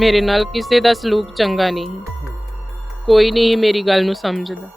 ਮੇਰੇ ਨਾਲ ਕਿਸੇ ਦਾ ਸਲੂਕ ਚੰਗਾ ਨਹੀਂ ਕੋਈ ਨਹੀਂ ਮੇਰੀ ਗੱਲ ਨੂੰ ਸਮਝਦਾ।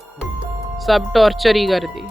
ਸਭ ਟੌਰਚਰ ਹੀ ਕਰਦੇ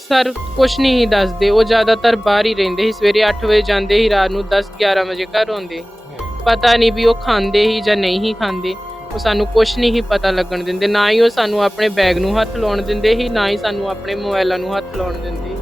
ਸਰ, ਕੁਛ ਨਹੀਂ ਦੱਸਦੇ। ਉਹ ਜ਼ਿਆਦਾਤਰ ਬਾਹਰ ਹੀ ਰਹਿੰਦੇ ਸੀ। ਸਵੇਰੇ 8 ਵਜੇ ਜਾਂਦੇ ਸੀ, ਰਾਤ ਨੂੰ 10 11 ਵਜੇ ਘਰ ਆਉਂਦੇ ਪਤਾ ਨਹੀਂ ਵੀ ਉਹ ਖਾਂਦੇ ਹੀ ਜਾਂ ਨਹੀਂ ਹੀ ਖਾਂਦੇ। ਉਹ ਸਾਨੂੰ ਕੁਛ ਨਹੀਂ ਹੀ ਪਤਾ ਲੱਗਣ ਦਿੰਦੇ। ਨਾ ਹੀ ਉਹ ਸਾਨੂੰ ਆਪਣੇ ਬੈਗ ਨੂੰ ਹੱਥ ਲਾਉਣ ਦਿੰਦੇ ਹੀ ਨਾ ਹੀ ਸਾਨੂੰ ਆਪਣੇ ਮੋਬਾਈਲਾਂ ਨੂੰ ਹੱਥ ਲਾਉਣ ਦਿੰਦੇ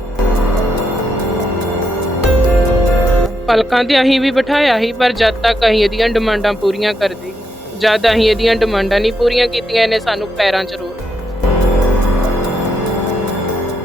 ਪਲਕਾਂ ਤੇ ਅਸੀਂ ਵੀ ਬਿਠਾਇਆ ਸੀ, ਪਰ ਜਦ ਤੱਕ ਅਸੀਂ ਇਹਦੀਆਂ ਡਿਮਾਂਡਾਂ ਪੂਰੀਆਂ ਕਰਦੇ, ਜਦ ਅਸੀਂ ਇਹਦੀਆਂ ਡਿਮਾਂਡਾਂ ਨਹੀਂ ਪੂਰੀਆਂ ਕੀਤੀਆਂ, ਇਹਨੇ ਸਾਨੂੰ ਪੈਰਾਂ 'ਚ ਰੋੜ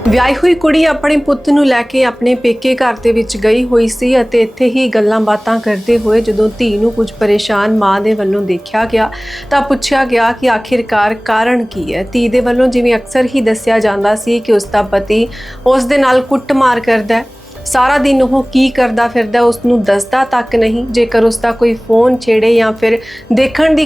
ਵਿਆਹੀ ਹੋਈ ਕੁੜੀ ਆਪਣੇ ਪੁੱਤ ਨੂੰ ਲੈ ਕੇ ਆਪਣੇ ਪੇਕੇ ਘਰ ਦੇ ਵਿੱਚ ਗਈ ਹੋਈ ਸੀ ਅਤੇ ਇੱਥੇ ਹੀ ਗੱਲਾਂ ਬਾਤਾਂ ਕਰਦੇ ਹੋਏ ਜਦੋਂ ਧੀ ਨੂੰ ਕੁਝ ਪਰੇਸ਼ਾਨ ਮਾਂ ਦੇ ਵੱਲੋਂ ਦੇਖਿਆ ਗਿਆ, ਤਾਂ ਪੁੱਛਿਆ ਗਿਆ ਕਿ ਆਖਿਰਕਾਰ ਕਾਰਨ ਕੀ ਹੈ। ਧੀ ਦੇ ਵੱਲੋਂ ਜਿਵੇਂ ਅਕਸਰ ਹੀ ਦੱਸਿਆ ਜਾਂਦਾ ਸੀ ਕਿ ਉਸ ਦਾ ਪਤੀ ਉਸ ਦੇ ਨਾਲ ਕੁੱਟਮਾਰ ਕਰਦਾ ਹੈ। ਸਾਰਾ ਦਿਨ ਉਹ ਕੀ ਕਰਦਾ ਫਿਰਦਾ ਉਸ ਨੂੰ ਦੱਸਦਾ ਤੱਕ ਨਹੀਂ। ਜੇਕਰ ਉਸ ਦਾ ਕੋਈ ਫੋਨ ਛੇੜੇ ਜਾਂ ਫਿਰ ਦੇਖਣ ਦੀ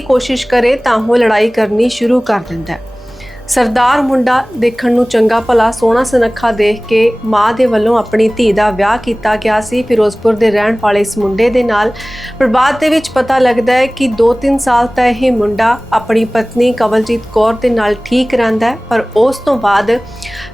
ਕੋਸ਼ਿਸ਼ ਕਰੇ ਤਾਂ ਉਹ ਲੜਾਈ ਕਰਨੀ ਸ਼ੁਰੂ ਕਰ ਦਿੰਦਾ ਹੈ। ਸਰਦਾਰ ਮੁੰਡਾ ਦੇਖਣ ਨੂੰ ਚੰਗਾ ਭਲਾ ਸੋਹਣਾ ਸੁਨੱਖਾ ਦੇਖ ਕੇ ਮਾਂ ਦੇ ਵੱਲੋਂ ਆਪਣੀ ਧੀ ਦਾ ਵਿਆਹ ਕੀਤਾ ਗਿਆ ਸੀ। ਫਿਰੋਜ਼ਪੁਰ ਦੇ ਰਹਿਣ ਵਾਲੇ ਇਸ ਮੁੰਡੇ ਦੇ ਨਾਲ ਪਰ ਬਾਅਦ ਦੇ ਵਿੱਚ ਪਤਾ ਲੱਗਦਾ ਹੈ ਕਿ 2-3 ਸਾਲ ਤਾਂ ਇਹ ਮੁੰਡਾ ਆਪਣੀ ਪਤਨੀ ਕਵਲਜੀਤ ਕੌਰ ਦੇ ਨਾਲ ਠੀਕ ਰਹਿੰਦਾ ਹੈ, ਪਰ ਉਸ ਤੋਂ ਬਾਅਦ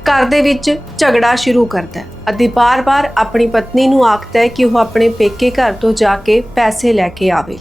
ਘਰ ਦੇ ਵਿੱਚ ਝਗੜਾ ਸ਼ੁਰੂ ਕਰਦਾ ਹੈ। ਅਤੇ ਬਾਰ-ਬਾਰ ਆਪਣੀ ਪਤਨੀ ਨੂੰ ਆਖਦਾ ਹੈ ਕਿ ਉਹ ਆਪਣੇ ਪੇਕੇ ਘਰ ਤੋਂ ਜਾ ਕੇ ਪੈਸੇ ਲੈ ਕੇ ਆਵੇ।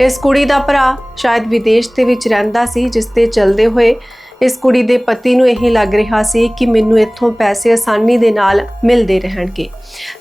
ਇਸ ਕੁੜੀ ਦਾ ਭਰਾ ਸ਼ਾਇਦ ਵਿਦੇਸ਼ ਦੇ ਵਿੱਚ ਰਹਿੰਦਾ ਸੀ, ਜਿਸ ਤੇ ਚਲਦੇ ਹੋਏ ਇਸ ਕੁੜੀ ਦੇ ਪਤੀ ਨੂੰ ਇਹ ਲੱਗ ਰਿਹਾ ਸੀ ਕਿ ਮੈਨੂੰ ਇੱਥੋਂ ਪੈਸੇ ਆਸਾਨੀ ਦੇ ਨਾਲ ਮਿਲਦੇ ਰਹਿਣਗੇ।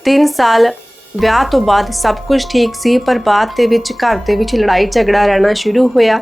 3 ਸਾਲ ਵਿਆਹ ਤੋਂ ਬਾਅਦ ਸਭ ਕੁਝ ਠੀਕ ਸੀ, ਪਰ ਬਾਅਦ ਦੇ ਵਿੱਚ ਘਰ ਦੇ ਵਿੱਚ ਲੜਾਈ ਝਗੜਾ ਰਹਿਣਾ ਸ਼ੁਰੂ ਹੋਇਆ।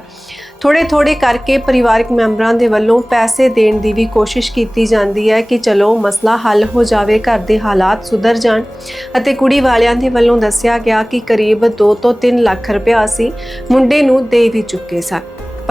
ਥੋੜੇ ਥੋੜੇ ਕਰਕੇ ਪਰਿਵਾਰਕ ਮੈਂਬਰਾਂ ਦੇ ਵੱਲੋਂ ਪੈਸੇ ਦੇਣ ਦੀ ਵੀ ਕੋਸ਼ਿਸ਼ ਕੀਤੀ ਜਾਂਦੀ ਹੈ ਕਿ ਚਲੋ ਮਸਲਾ ਹੱਲ ਹੋ ਜਾਵੇ, ਘਰ ਦੇ ਹਾਲਾਤ ਸੁਧਰ ਜਾਣ। ਅਤੇ ਕੁੜੀ ਵਾਲਿਆਂ ਦੇ ਵੱਲੋਂ ਦੱਸਿਆ ਗਿਆ ਕਿ ਕਰੀਬ 2 ਤੋਂ 3 ਲੱਖ ਰੁਪਏ ਅਸੀਂ ਮੁੰਡੇ ਨੂੰ ਦੇ ਵੀ ਚੁੱਕੇ ਸਨ।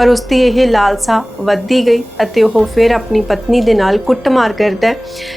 ਪਰ ਉਸ ਦੀ ਇਹ ਲਾਲਸਾ ਵੱਧਦੀ ਗਈ ਅਤੇ ਉਹ ਫਿਰ ਆਪਣੀ ਪਤਨੀ ਦੇ ਨਾਲ ਕੁੱਟਮਾਰ ਕਰਦਾ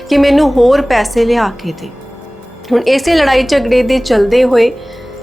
ਕਿ ਮੈਨੂੰ ਹੋਰ ਪੈਸੇ ਲਿਆ ਕੇ ਦੇ। ਹੁਣ ਇਸੇ ਲੜਾਈ ਝਗੜੇ ਦੇ ਚਲਦੇ ਹੋਏ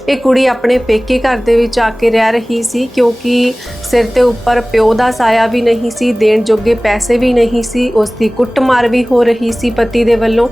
ਇਹ ਕੁੜੀ ਆਪਣੇ ਪੇਕੇ ਘਰ ਦੇ ਵਿੱਚ ਆ ਕੇ ਰਹਿ ਰਹੀ ਸੀ ਕਿਉਂਕਿ ਸਿਰ ਤੇ ਉੱਪਰ ਪਿਓ ਦਾ ਸਾਇਆ ਵੀ ਨਹੀਂ ਸੀ, ਦੇਣ ਜੋਗੇ ਪੈਸੇ ਵੀ ਨਹੀਂ ਸੀ ਉਸ ਦੀ ਕੁੱਟਮਾਰ ਵੀ ਹੋ ਰਹੀ ਸੀ ਪਤੀ ਦੇ ਵੱਲੋਂ।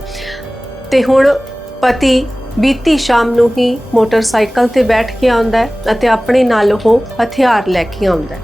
ਤੇ ਹੁਣ ਪਤੀ ਬੀਤੀ ਸ਼ਾਮ ਨੂੰ ਹੀ ਮੋਟਰਸਾਈਕਲ ਤੇ ਬੈਠ ਕੇ ਆਉਂਦਾ ਅਤੇ ਆਪਣੇ ਨਾਲ ਉਹ ਹਥਿਆਰ ਲੈ ਕੇ ਆਉਂਦਾ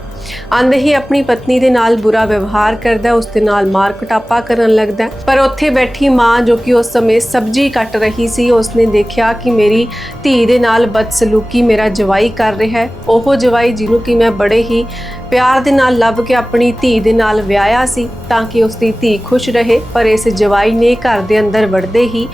ਆਂਦੇ ਹੀ ਆਪਣੀ ਪਤਨੀ ਦੇ ਨਾਲ ਬੁਰਾ ਵਿਵਹਾਰ ਕਰਦਾ ਹੈ, ਉਸ ਦੇ ਨਾਲ ਮਾਰ ਕੁਟਾਪਾ ਕਰਨ ਲੱਗਦਾ। ਪਰ ਉੱਥੇ ਬੈਠੀ ਮਾਂ ਜੋ ਕਿ ਉਸ ਸਮੇਂ ਸਬਜ਼ੀ ਕੱਟ ਰਹੀ ਸੀ ਉਸਨੇ ਦੇਖਿਆ ਕਿ ਮੇਰੀ ਧੀ ਦੇ ਨਾਲ ਬਦਸਲੂਕੀ ਮੇਰਾ ਜਵਾਈ ਕਰ ਰਿਹਾ ਹੈ। ਉਹ ਜਵਾਈ ਜਿਹਨੂੰ ਕਿ ਮੈਂ ਬੜੇ ਹੀ ਪਿਆਰ ਦੇ ਨਾਲ ਲੱਭ ਕੇ ਆਪਣੀ ਧੀ ਦੇ ਨਾਲ ਵਿਆਹਿਆ ਸੀ ਤਾਂ ਕਿ ਉਸ ਦੀ ਧੀ ਖੁਸ਼ ਰਹੇ। ਪਰ ਇਸ ਜਵਾਈ ਨੇ ਘਰ ਦੇ ਅੰਦਰ ਵੜਦੇ ਹੀ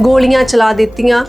ਗੋਲੀਆਂ ਚਲਾ ਦਿੱਤੀਆਂ।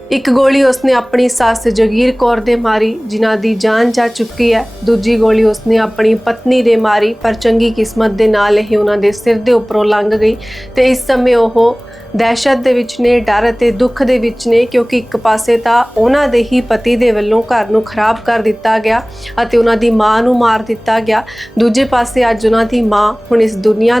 ਇੱਕ ਗੋਲੀ ਉਸਨੇ ਆਪਣੀ ਸੱਸ ਜਗੀਰ ਕੌਰ ਦੇ ਮਾਰੀ, ਜਿਨ੍ਹਾਂ ਦੀ ਜਾਨ ਜਾ ਚੁੱਕੀ ਹੈ। ਦੂਜੀ ਗੋਲੀ ਉਸਨੇ ਆਪਣੀ ਪਤਨੀ ਦੇ ਮਾਰੀ, ਪਰ ਚੰਗੀ ਕਿਸਮਤ ਦੇ ਨਾਲ ਇਹ ਉਹਨਾਂ ਦੇ ਸਿਰ ਦੇ ਉੱਪਰੋਂ ਲੰਘ ਗਈ ਤੇ ਇਸ ਸਮੇਂ ਉਹ ਦਹਿਸ਼ਤ ਦੇ ਵਿੱਚ ਨੇ, ਡਰ ਅਤੇ ਦੁੱਖ ਦੇ ਵਿੱਚ ਨੇ, ਕਿਉਂਕਿ ਇੱਕ ਪਾਸੇ ਤਾਂ ਉਹਨਾਂ ਦੇ ਹੀ ਪਤੀ ਦੇ ਵੱਲੋਂ ਘਰ ਨੂੰ ਖਰਾਬ ਕਰ ਦਿੱਤਾ ਗਿਆ ਅਤੇ ਉਹਨਾਂ ਦੀ ਮਾਂ ਨੂੰ ਮਾਰ ਦਿੱਤਾ ਗਿਆ। ਦੂਜੇ ਪਾਸੇ ਅੱਜ ਉਹਨਾਂ ਦੀ ਮਾਂ ਹੁਣ ਇਸ ਦੁਨੀਆ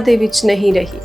ਦੇ ਵਿੱਚ ਨਹੀਂ ਰਹੀ।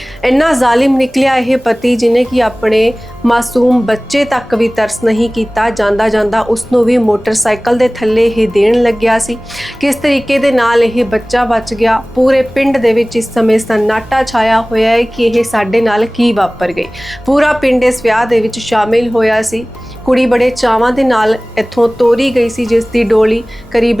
ਇੰਨਾ ਜ਼ਾਲਿਮ ਨਿਕਲਿਆ ਇਹ ਪਤੀ ਜਿਨੇ ਕਿ ਆਪਣੇ ਮਾਸੂਮ ਬੱਚੇ ਤੱਕ ਵੀ ਤਰਸ ਨਹੀਂ ਕੀਤਾ। ਜਾਂਦਾ ਜਾਂਦਾ ਉਸ ਨੂੰ ਵੀ ਮੋਟਰਸਾਈਕਲ ਦੇ ਥੱਲੇ ਇਹ ਦੇਣ ਲੱਗਿਆ ਸੀ। ਕਿਸ ਤਰੀਕੇ ਦੇ ਨਾਲ ਇਹ ਬੱਚਾ ਬਚ ਗਿਆ? ਪੂਰੇ ਪਿੰਡ ਦੇ ਵਿੱਚ ਇਸ ਸਮੇਂ ਸਨਾਟਾ ਛਾਇਆ ਹੋਇਆ ਹੈ ਕਿ ਇਹ ਸਾਡੇ ਨਾਲ ਕੀ ਵਾਪਰ ਵਾਪਰ ਗਈ। ਪੂਰਾ ਪਿੰਡ ਇਸ ਵਿਆਹ ਦੇ ਵਿੱਚ ਸ਼ਾਮਿਲ ਹੋਇਆ ਸੀ। ਕੁੜੀ ਬੜੇ ਚਾਵਾਂ ਦੇ ਨਾਲ ਇੱਥੋਂ ਤੋਰੀ ਗਈ ਸੀ, ਜਿਸ ਦੀ ਡੋਲੀ ਕਰੀਬ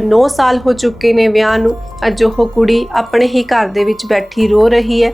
9 ਸਾਲ ਹੋ ਚੁੱਕੇ ਨੇ ਵਿਆਹ ਨੂੰ। ਅੱਜ ਉਹ ਕੁੜੀ ਆਪਣੇ ਹੀ ਘਰ ਦੇ ਵਿੱਚ ਬੈਠੀ ਰੋ ਰਹੀ ਹੈ।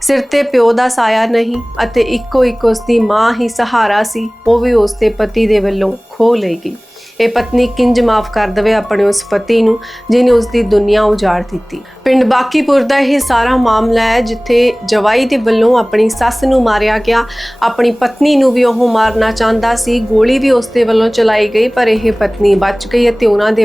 ਸਿਰ ਤੇ ਪਿਓ ਦਾ ਸਾਇਆ ਨਹੀਂ ਅਤੇ ਇੱਕੋ ਇੱਕ ਉਸ ਦੀ ਮਾਂ ਹੀ ਸਹਾਰਾ ਸੀ, ਉਹ ਵੀ ਉਸ ਦੇ ਪਤੀ ਦੇ ਵੱਲੋਂ ਖੋ ਲਈ ਗਈ। ਇਹ ਪਤਨੀ ਕਿੰਜ ਮਾਫ ਕਰ ਦਵੇ ਆਪਣੇ ਉਸ ਪਤੀ ਨੂੰ ਜਿਨੇ ਉਸ ਦੀ ਦੁਨੀਆ ਉਜਾੜ ਦਿੱਤੀ। ਪਿੰਡ ਬਾਕੀਪੁਰ ਦਾ ਇਹ ਸਾਰਾ ਮਾਮਲਾ ਹੈ, ਜਿੱਥੇ ਜਵਾਈ ਦੇ ਵੱਲੋਂ ਆਪਣੀ ਸੱਸ ਨੂੰ ਮਾਰਿਆ ਗਿਆ। ਆਪਣੀ ਪਤਨੀ ਨੂੰ ਵੀ ਉਹ ਮਾਰਨਾ ਚਾਹੁੰਦਾ ਸੀ, ਗੋਲੀ ਵੀ ਉਸ ਦੇ ਵੱਲੋਂ ਚਲਾਈ ਗਈ, ਪਰ ਇਹ ਪਤਨੀ ਬਚ ਗਈ ਅਤੇ ਉਹਨਾਂ ਦੇ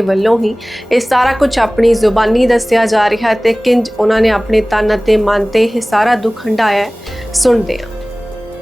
ਵੱਲੋਂ ਹੀ ਇਹ ਸਾਰਾ ਕੁਝ ਆਪਣੀ ਜ਼ੁਬਾਨੀ ਦੱਸਿਆ ਜਾ ਰਿਹਾ ਹੈ ਤੇ ਕਿੰਜ ਉਹਨਾਂ ਨੇ ਆਪਣੇ ਤਨ ਅਤੇ ਮਨ ਤੇ ਇਹ ਸਾਰਾ ਦੁੱਖ ਹੰਢਾਇਆ ਸੁਣਦੇ ਹਾਂ।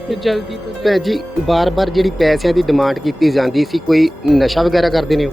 ਤੇ ਜਲਦੀ ਤੋਂ ਭੈਣ ਜੀ ਬਾਰ-ਬਾਰ ਜਿਹੜੀ ਪੈਸਿਆਂ ਦੀ ਡਿਮਾਂਡ ਕੀਤੀ ਜਾਂਦੀ ਸੀ ਕੋਈ ਨਸ਼ਾ ਵਗੈਰਾ ਕਰਦੇ ਨੇ ਉਹ?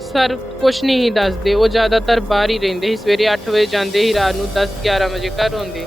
ਸਰ ਕੁਛ ਨਹੀਂ ਦੱਸਦੇ। ਉਹ ਜ਼ਿਆਦਾਤਰ ਬਾਹਰ ਹੀ ਰਹਿੰਦੇ ਸੀ। ਸਵੇਰੇ 8 ਵਜੇ ਜਾਂਦੇ ਸੀ ਰਾਤ ਨੂੰ 10 11 ਵਜੇ ਘਰ ਆਉਂਦੇ।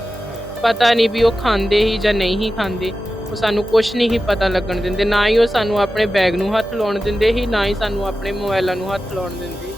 ਪਤਾ ਨਹੀਂ ਵੀ ਉਹ ਖਾਂਦੇ ਹੀ ਜਾਂ ਨਹੀਂ ਹੀ ਖਾਂਦੇ। ਉਹ ਸਾਨੂੰ ਕੁਛ ਨਹੀਂ ਹੀ ਪਤਾ ਲੱਗਣ ਦਿੰਦੇ। ਨਾ ਹੀ ਉਹ ਸਾਨੂੰ ਆਪਣੇ ਬੈਗ ਨੂੰ ਹੱਥ ਲਾਉਣ ਦਿੰਦੇ ਸੀ ਨਾ ਹੀ ਸਾਨੂੰ ਆਪਣੇ ਮੋਬਾਈਲਾਂ ਨੂੰ ਹੱਥ ਲਾਉਣ ਦਿੰਦੇ।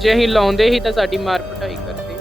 ਜੇ ਅਸੀਂ ਲਾਉਂਦੇ ਹੀ ਤਾਂ ਸਾਡੀ ਮਾਰ ਪਟਾਈ ਕਰਦੇ।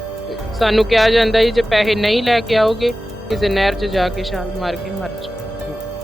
ਸਾਨੂੰ ਕਿਹਾ ਜਾਂਦਾ ਸੀ ਜੇ ਪੈਸੇ ਨਹੀਂ ਲੈ ਕੇ ਆਓਗੇ ਕਿਸੇ ਨਹਿਰ 'ਚ ਜਾ ਕੇ ਛਾਲ ਮਾਰ ਕੇ ਮਰ ਜਾਓ।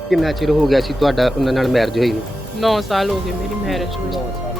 ਕਿੰਨਾ ਚਿਰ ਹੋ ਗਿਆ ਸੀ ਤੁਹਾਡਾ ਉਹਨਾਂ ਨਾਲ ਮੈਰਿਜ ਹੋਈ ਨੂੰ? 9 ਸਾਲ ਹੋ ਗਏ ਮੇਰੀ ਮੈਰਿਜ ਹੋਈ 9 ਸਾਲ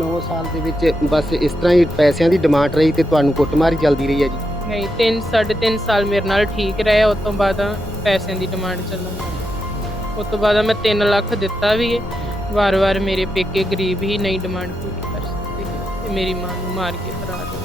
9 ਸਾਲ ਦੇ ਵਿੱਚ ਬਸ ਇਸ ਤਰ੍ਹਾਂ ਹੀ ਪੈਸਿਆਂ ਦੀ ਡਿਮਾਂਡ ਰਹੀ ਤੇ ਤੁਹਾਨੂੰ ਕੁੱਟਮਾਰ ਚੱਲਦੀ ਰਹੀ ਹੈ ਜੀ? ਨਹੀਂ 3 3.5 ਸਾਲ ਮੇਰੇ ਨਾਲ ਠੀਕ ਰਿਹਾ ਉਸ ਤੋਂ ਬਾਅਦ ਪੈਸਿਆਂ ਦੀ ਡਿਮਾਂਡ ਚੱਲਣ ਉਸ ਤੋਂ ਬਾਅਦ ਮੈਂ 3 ਲੱਖ ਦਿੱਤਾ ਵੀ ਹੈ। ਵਾਰ-ਵਾਰ ਮੇਰੇ ਪੇਕੇ ਗਰੀਬ ਹੀ ਨਹੀਂ ਡਿਮਾਂਡ ਪੂਰੀ ਕਰ ਸਕਦੇ। ਤੇ ਮੇਰੀ ਮਾਂ ਨੂੰ ਮਾਰ ਕੇ ਫਰਾਰ ਹੋ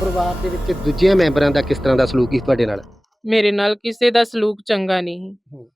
ਪਰਿਵਾਰ ਦੇ ਵਿੱਚ ਦੂਜੇ ਮੈਂਬਰਾਂ ਦਾ ਕਿਸ ਤਰ੍ਹਾਂ ਦਾ ਸਲੂਕ ਸੀ ਤੁਹਾਡੇ ਨਾਲ? ਮੇਰੇ ਨਾਲ ਕਿਸੇ ਦਾ ਸਲੂਕ ਚੰਗਾ ਨਹੀਂ ਹੂੰ।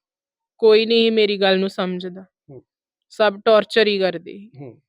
ਕੋਈ ਨਹੀਂ ਮੇਰੀ ਗੱਲ ਨੂੰ ਸਮਝਦਾ ਹੂੰ। ਸਭ ਟੌਰਚਰ ਹੀ ਕਰਦੇ ਸੀ। ਹੂੰ।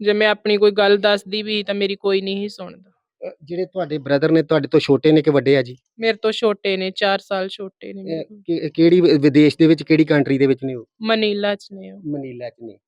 ਜੇ ਮੈਂ ਆਪਣੀ ਕੋਈ ਗੱਲ ਦੱਸਦੀ ਵੀ ਤਾਂ ਮੇਰੀ ਕੋਈ ਨਹੀਂ ਸੀ ਸੁਣਦਾ ਅ, ਜਿਹੜੇ ਤੁਹਾਡੇ ਬ੍ਰਦਰ ਨੇ ਤੁਹਾਡੇ ਤੋਂ ਛੋਟੇ ਨੇ ਕਿ ਵੱਡੇ ਆ ਜੀ ਮੇਰੇ ਤੋਂ ਛੋਟੇ ਨੇ 4 ਸਾਲ ਛੋਟੇ ਨੇ ਮੇਰੇ ਇਹ ਤੋਂ। ਕਿ- ਕਿਹੜੀ ਵਿ- ਵਿਦੇਸ਼ ਦੇ ਵਿੱਚ ਕਿਹੜੀ ਕੰਟਰੀ ਦੇ ਵਿੱਚ ਨੇ ਉਹ ਮਨੀਲਾ ਚ ਨੇ ਉਹ ਮਨੀਲਾ 'ਚ ਨੇ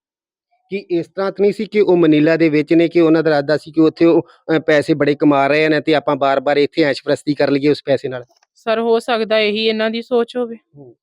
ਕਿ ਇਸ ਤਰ੍ਹਾਂ ਤਾਂ ਨਹੀਂ ਸੀ ਕਿ ਉਹ ਮਨੀਲਾ ਦੇ ਵਿੱਚ ਨੇ ਕਿ ਉਹਨਾਂ ਦਾ ਇਰਾਦਾ ਸੀ ਕਿ ਉੱਥੇ ਉਹ ਅ, ਪੈਸੇ ਬੜੇ ਕਮਾ ਰਹੇ ਨੇ ਤੇ ਆਪਾਂ ਬਾਰ-ਬਾਰ ਇੱਥੇ ਐਸ਼ਪ੍ਰਸਤੀ ਕਰ ਲਈਏ ਉਸ ਪੈਸੇ ਨਾਲ ਸਰ ਹੋ ਸਕਦਾ ਇਹੀ ਇਹਨਾਂ ਦੀ ਸੋਚ ਹੋਵੇ ਹੂੰ।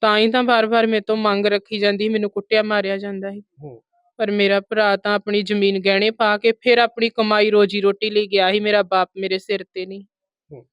ਤਾਂ ਹੀ ਤਾਂ ਬਾਰ-ਬਾਰ ਮੇਰੇ ਤੋਂ ਮੰਗ ਰੱਖੀ ਜਾਂਦੀ ਸੀ, ਮੈਨੂੰ ਕੁੱਟਿਆ ਮਾਰਿਆ ਜਾਂਦਾ ਸੀ। ਹੂੰ। ਪਰ ਮੇਰਾ ਭਰਾ ਤਾਂ ਆਪਣੀ ਜ਼ਮੀਨ ਗਹਿਣੇ ਪਾ ਕੇ ਫਿਰ ਆਪਣੀ ਕਮਾਈ ਰੋਜੀ ਰੋਟੀ ਲਈ ਗਿਆ ਸੀ ਮੇਰਾ ਬਾਪ ਮੇਰੇ ਸਿਰ ਤੇ ਨਹੀਂ। ਹੂੰ।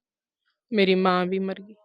ਮੇਰੀ ਮਾਂ ਵੀ ਮਰ ਗਈ।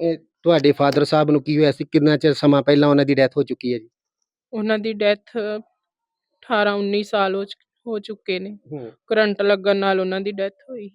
ਇਹ ਤੁਹਾਡੇ ਫਾਦਰ ਸਾਹਿਬ ਨੂੰ ਕੀ ਹੋਇਆ ਸੀ? ਕਿੰਨਾ ਚਿਰ ਸਮਾਂ ਪਹਿਲਾਂ ਉਹਨਾਂ ਦੀ ਡੈਥ ਹੋ ਚੁੱਕੀ ਹੈ ਜੀ? ਉਹਨਾਂ ਦੀ ਡੈਥ 18 19 ਸਾਲ ਹੋ ਚੁ- ਹੋ ਚੁੱਕੇ ਨੇ। ਕਰੰਟ ਲੱਗਣ ਨਾਲ ਉਹਨਾਂ ਦੀ ਡੈਥ ਹੋਈ।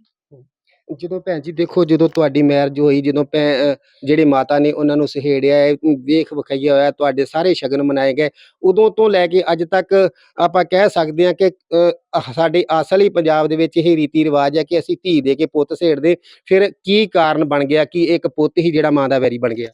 ਜਦੋਂ ਭੈਣ ਜੀ ਦੇਖੋ ਜਦੋਂ ਤੁਹਾਡੀ ਮੈਰਿਜ ਹੋਈ ਜਦੋਂ ਭੈ- ਅ, ਜਿਹੜੇ ਮਾਤਾ ਨੇ ਉਹਨਾਂ ਨੂੰ ਸਹੇੜਿਆ ਹੈ, ਵੇਖ ਵਿਖਾਈਆ ਹੋਇਆ ਤੁਹਾਡੇ ਸਾਰੇ ਸ਼ਗਨ ਮਨਾਏ ਗਏ ਉਦੋਂ ਤੋਂ ਲੈ ਕੇ ਅੱਜ ਤੱਕ ਆਪਾਂ ਕਹਿ ਸਕਦੇ ਹਾਂ ਕਿ ਅ, ਅਹ ਸਾਡੇ ਅਸਲ ਹੀ ਪੰਜਾਬ ਦੇ ਵਿੱਚ ਇਹ ਰੀਤੀ ਰਿਵਾਜ ਹੈ ਕਿ ਅਸੀਂ ਧੀ ਦੇ ਕੇ ਪੁੱਤ ਸਹੇੜਦੇ ਫਿਰ ਕੀ ਕਾਰਨ ਬਣ ਗਿਆ ਕਿ ਇੱਕ ਪੁੱਤ ਹੀ ਜਿਹੜਾ ਮਾਂ ਦਾ ਵੈਰੀ ਬਣ ਗਿਆ?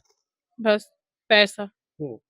ਬਸ ਪੈਸਾ। ਹੂੰ।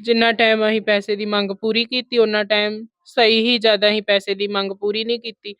ਜਿੰਨਾ ਟਾਈਮ ਅਸੀਂ ਪੈਸੇ ਦੀ ਮੰਗ ਪੂਰੀ ਕੀਤੀ ਉਹਨਾਂ ਟਾਈਮ ਸਹੀ ਹੀ ਜ਼ਿਆਦਾ ਅਸੀਂ ਪੈਸੇ ਦੀ ਮੰਗ ਪੂਰੀ ਨਹੀਂ ਕੀਤੀ।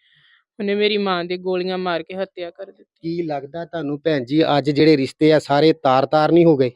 ਉਹਨੇ ਮੇਰੀ ਮਾਂ ਦੇ ਗੋਲੀਆਂ ਮਾਰ ਕੇ ਹੱਤਿਆ ਕਰ ਦਿੱਤੀ ਕੀ ਲੱਗਦਾ ਤੁਹਾਨੂੰ ਭੈਣ ਜੀ ਅੱਜ ਜਿਹੜੇ ਰਿਸ਼ਤੇ ਆ ਸਾਰੇ ਤਾਰ-ਤਾਰ ਨਹੀਂ ਹੋ ਗਏ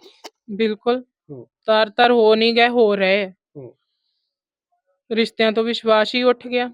ਬਿਲਕੁਲ ਹੂੰ। ਤਾਰ ਤਾਰ ਹੋ ਨਹੀਂ ਗਏ ਹੋ ਰਹੇ ਹੈ। ਹੂੰ। ਰਿਸ਼ਤਿਆਂ ਤੋਂ ਵਿਸ਼ਵਾਸ ਹੀ ਉੱਠ ਗਿਆ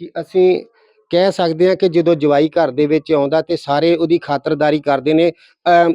ਕਿ ਅਸੀਂ ਕਹਿ ਸਕਦੇ ਹਾਂ ਕਿ ਜਦੋਂ ਜਵਾਈ ਘਰ ਦੇ ਵਿੱਚ ਆਉਂਦਾ ਤੇ ਸਾਰੇ ਉਹਦੀ ਖਾਤਰਦਾਰੀ ਕਰਦੇ ਨੇ ਅਮ,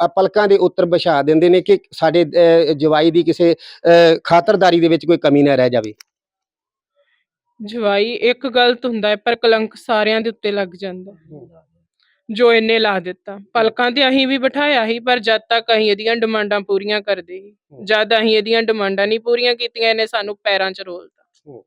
ਅ, ਪਲਕਾਂ ਦੇ ਉੱਤਰ ਵਿਛਾ ਦਿੰਦੇ ਨੇ ਕਿ ਸਾਡੇ ਅ, ਜਵਾਈ ਦੀ ਕਿਸੇ ਅ, ਖਾਤਰਦਾਰੀ ਦੇ ਵਿੱਚ ਕੋਈ ਕਮੀ ਨਾ ਰਹਿ ਜਾਵੇ ਜਵਾਈ ਇੱਕ ਗਲਤ ਹੁੰਦਾ ਹੈ ਪਰ ਕਲੰਕ ਸਾਰਿਆਂ ਦੇ ਉੱਤੇ ਲੱਗ ਜਾਂਦਾ ਹੈ। ਜੋ ਇਹਨੇ ਲਾ ਦਿੱਤਾ ਪਲਕਾਂ ਤੇ ਅਸੀਂ ਵੀ ਬਿਠਾਇਆ ਸੀ ਪਰ ਜਦ ਤੱਕ ਅਸੀਂ ਇਹਦੀਆਂ ਡਿਮਾਂਡਾਂ ਪੂਰੀਆਂ ਕਰਦੇ ਸੀ ਜਦ ਅਸੀਂ ਇਹਦੀਆਂ ਡਿਮਾਂਡਾਂ ਨਹੀਂ ਪੂਰੀਆਂ ਕੀਤੀਆਂ ਇਹਨੇ ਸਾਨੂੰ ਪੈਰਾਂ 'ਚ ਰੋਲਤਾ ਹੂੰ।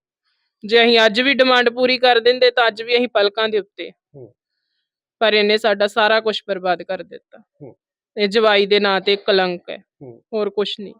ਜੇ ਅਸੀਂ ਅੱਜ ਵੀ ਡਿਮਾਂਡ ਪੂਰੀ ਕਰ ਦਿੰਦੇ ਤਾਂ ਅੱਜ ਵੀ ਅਸੀਂ ਪਲਕਾਂ ਦੇ ਉੱਤੇ ਹੂੰ। ਪਰ ਇਹਨੇ ਸਾਡਾ ਸਾਰਾ ਕੁਝ ਬਰਬਾਦ ਕਰ ਦਿੱਤਾ ਹੂੰ। ਇਹ ਜਵਾਈ ਦੇ ਨਾਂ ਤੇ ਕਲੰਕ ਹੈ ਹੂੰ। ਹੋਰ ਕੁਝ ਨਹੀਂ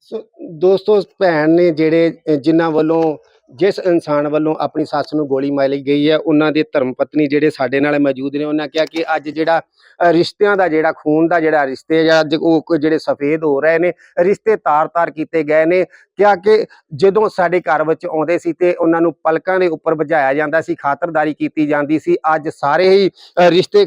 ਸੋ ਦੋਸਤੋ ਭੈਣ ਨੇ ਜਿਹੜੇ ਅ, ਜਿਨ੍ਹਾਂ ਵੱਲੋਂ ਜਿਸ ਇਨਸਾਨ ਵੱਲੋਂ ਆਪਣੀ ਸੱਸ ਨੂੰ ਗੋਲੀ ਮਾਰੀ ਗਈ ਹੈ, ਉਹਨਾਂ ਦੇ ਧਰਮ ਪਤਨੀ ਜਿਹੜੇ ਸਾਡੇ ਨਾਲ ਮੌਜੂਦ ਨੇ, ਉਹਨਾਂ ਕਿਹਾ ਕਿ ਅੱਜ ਜਿਹੜਾ ਰਿਸ਼ਤਿਆਂ ਦਾ ਜਿਹੜਾ, ਖੂਨ ਦਾ ਜਿਹੜਾ ਰਿਸ਼ਤੇ ਜਾਂ ਉਹ ਜਿਹੜੇ ਸਫੇਦ ਹੋ ਰਹੇ ਨੇ, ਰਿਸ਼ਤੇ ਤਾਰ-ਤਾਰ ਕੀਤੇ ਗਏ ਨੇ, ਕਿਹਾ ਕਿ ਜਦੋਂ ਸਾਡੇ ਘਰ ਵਿੱਚ ਆਉਂਦੇ ਸੀ ਤੇ ਉਹਨਾਂ ਨੂੰ ਪਲਕਾਂ ਦੇ ਉੱਪਰ ਵਜਾਇਆ ਜਾਂਦਾ ਸੀ, ਖਾਤਰਦਾਰੀ ਕੀਤੀ ਜਾਂਦੀ ਸੀ, ਅੱਜ ਸਾਰੇ ਹੀ ਰਿਸ਼ਤੇ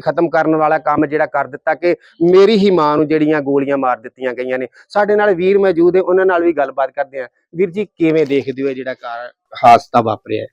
ਖਤਮ ਕਰਨ ਵਾਲਾ ਕੰਮ ਜਿਹੜਾ ਕਰ ਦਿੱਤਾ ਕਿ ਮੇਰੀ ਹੀ ਮਾਂ ਨੂੰ ਜਿਹੜੀਆਂ ਗੋਲੀਆਂ ਮਾਰ ਦਿੱਤੀਆਂ ਗਈਆਂ ਨੇ। ਸਾਡੇ ਨਾਲ ਵੀਰ ਮੌਜੂਦ ਹੈ ਉਹਨਾਂ ਨਾਲ ਵੀ ਗੱਲਬਾਤ ਕਰਦੇ ਆ ਵੀਰ ਜੀ ਕਿਵੇਂ ਦੇਖਦੇ ਹੋ ਜਿਹੜਾ ਕਾਰ ਹਾਦਸਾ ਵਾਪਰਿਆ?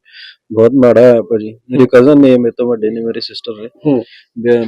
ਬਹੁਤ ਮਾੜਾ ਹੈ ਭਾਜੀ ਮੇਰੇ ਕਜ਼ਨ ਨੇ ਮੇਰੇ ਤੋਂ ਵੱਡੇ ਨੇ ਮੇਰੇ ਸਿਸਟਰ ਨੇ ਹੂੰ।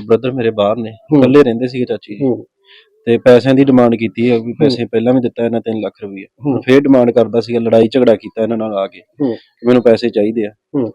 ਬ੍ਰਦਰ ਮੇਰੇ ਬਾਹਰ ਨੇ। ਇਕੱਲੇ ਰਹਿੰਦੇ ਸੀਗੇ ਚਾਚੀ ਜੀ ਹੂੰ। ਤੇ ਪੈਸਿਆਂ ਦੀ ਡਿਮਾਂਡ ਕੀਤੀ ਹੈ ਵੀ ਪੈਸੇ ਪਹਿਲਾਂ ਵੀ ਦਿੱਤਾ ਇਹਨਾਂ 3 ਲੱਖ ਰੁਪਏ। ਫੇਰ ਡਿਮਾਂਡ ਕਰਦਾ ਸੀਗਾ ਲੜਾਈ ਝਗੜਾ ਕੀਤਾ ਇਹਨਾਂ ਨਾਲ ਆ ਕੇ ਮੈਨੂੰ ਪੈਸੇ ਚਾਹੀਦੇ ਆ ਹੂੰ।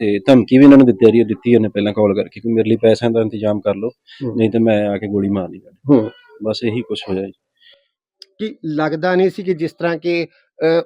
ਤੇ ਧਮਕੀ ਵੀ ਇਹਨਾਂ ਨੂੰ ਦਿੱਤੀ ਆ ਰਹੀ ਦਿੱਤੀ ਉਹਨੇ ਪਹਿਲਾਂ ਕਾਲ ਕਰਕੇ ਕਿ ਮੇਰੇ ਲਈ ਪੈਸਿਆਂ ਦਾ ਇੰਤਜ਼ਾਮ ਕਰ ਲਓ। ਨਹੀਂ ਤੇ ਮੈਂ ਆ ਕੇ ਗੋਲੀ ਹੈ ਹੂੰ। ਬਸ ਇਹੀ ਕੁਝ ਹੋਇਆ ਜੀ ਕਿ ਲੱਗਦਾ ਨਹੀਂ ਸੀ ਕਿ ਜਿਸ ਤਰ੍ਹਾਂ ਕਿ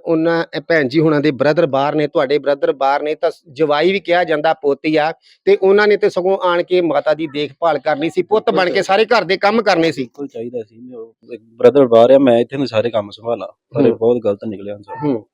ਉਹਨਾਂ ਭੈਣ ਜੀ ਹੁਣਾਂ ਦੇ ਬ੍ਰਦਰ ਬਾਹਰ ਨੇ ਤੁਹਾਡੇ ਬ੍ਰਦਰ ਬਾਹਰ ਨੇ ਤਾਂ ਜਵਾਈ ਵੀ ਕਿਹਾ ਜਾਂਦਾ ਪੋਤੀ ਆ ਤੇ ਉਹਨਾਂ ਨੇ ਤੇ ਸਗੋਂ ਆਣ ਕੇ ਮਾਤਾ ਦੀ ਦੇਖਭਾਲ ਕਰਨੀ ਸੀ ਪੁੱਤ ਬਣ ਕੇ ਸਾਰੇ ਘਰ ਦੇ ਕੰਮ ਕਰਨੇ ਸੀ ਕੋਈ ਚਾਹੀਦਾ ਸੀ ਬ੍ਰਦਰ ਬਾਹਰ ਆ ਮੈਂ ਇੱਥੇ ਨੂੰ ਸਾਰੇ ਕੰਮ ਸੰਭਾਲਾਂ ਪਰ। ਬਹੁਤ ਗਲਤ ਨਿਕਲਿਆ ਹੂੰ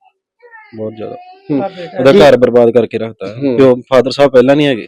ਬਹੁਤ ਜ਼ਿਆਦਾ। ਉਹਦਾ ਘਰ ਬਰਬਾਦ ਕਰਕੇ ਰੱਖਤਾ। ਪਿਓ ਫਾਦਰ ਸਾਹਿਬ ਪਹਿਲਾਂ ਨਹੀਂ ਹੈਗੇ।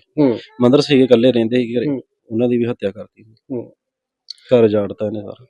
ਮਦਰ ਸੀਗੇ ਇਕੱਲੇ ਰਹਿੰਦੇ ਸੀ ਘਰੇ। ਉਹਨਾਂ ਦੀ ਵੀ ਹੱਤਿਆ ਕਰਤੀ। ਘਰ ਜਾੜਤਾ ਇਹਨੇ ਸਾਰਾ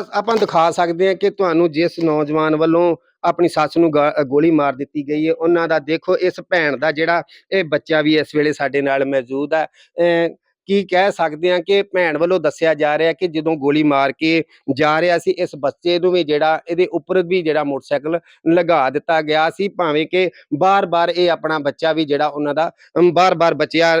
ਆਪਾਂ ਦਿਖਾ ਸਕਦੇ ਹਾਂ ਕਿ ਤੁਹਾਨੂੰ ਜਿਸ ਨੌਜਵਾਨ ਵੱਲੋਂ ਆਪਣੀ ਸੱਸ ਨੂੰ ਗਾ- ਗੋਲੀ ਮਾਰ ਦਿੱਤੀ ਗਈ ਹੈ। ਉਹਨਾਂ ਦਾ ਦੇਖੋ, ਇਸ ਭੈਣ ਦਾ ਜਿਹੜਾ ਇਹ ਬੱਚਾ ਵੀ ਇਸ ਵੇਲੇ ਸਾਡੇ ਨਾਲ ਮੌਜੂਦ ਹੈ ਅਮ ਕੀ ਕਹਿ ਸਕਦੇ ਹਾਂ ਕਿ ਭੈਣ ਵੱਲੋਂ ਦੱਸਿਆ ਜਾ ਰਿਹਾ ਕਿ ਜਦੋਂ ਗੋਲੀ ਮਾਰ ਕੇ ਜਾ ਰਿਹਾ ਸੀ, ਇਸ ਬੱਚੇ ਨੂੰ ਵੀ ਜਿਹੜਾ ਇਹਦੇ ਉੱਪਰ ਵੀ ਜਿਹੜਾ ਮੋਟਰਸਾਈਕਲ ਲਗਾ ਦਿੱਤਾ ਗਿਆ ਸੀ। ਭਾਵੇਂ ਕਿ ਬਾਰ-ਬਾਰ ਇਹ ਆਪਣਾ ਬੱਚਾ ਵੀ ਜਿਹੜਾ ਉਹਨਾਂ ਦਾ, ਅਮ ਬਾਰ-ਬਾਰ ਬੱਚਿਆ,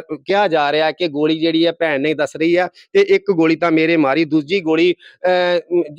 ਕਿਹਾ ਜਾ ਰਿਹਾ ਕਿ ਗੋਲੀ ਜਿਹੜੀ ਹੈ ਭੈਣ ਨੇ ਦੱਸ ਰਹੀ ਆ ਤੇ ਇੱਕ ਗੋਲੀ ਤਾਂ ਮੇਰੇ ਮਾਰੀ, ਦੂਜੀ ਗੋਲੀ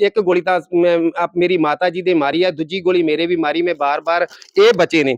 ਇੱਕ ਗੋਲੀ ਤਾਂ ਮੈਂ ਮੇਰੀ ਮਾਤਾ ਜੀ ਦੇ ਮਾਰੀ ਆ ਦੂਜੀ ਗੋਲੀ ਮੇਰੇ ਵੀ ਮਾਰੀ, ਮੈਂ ਬਾਰ-ਬਾਰ ਇਹ ਬਚੇ ਨੇ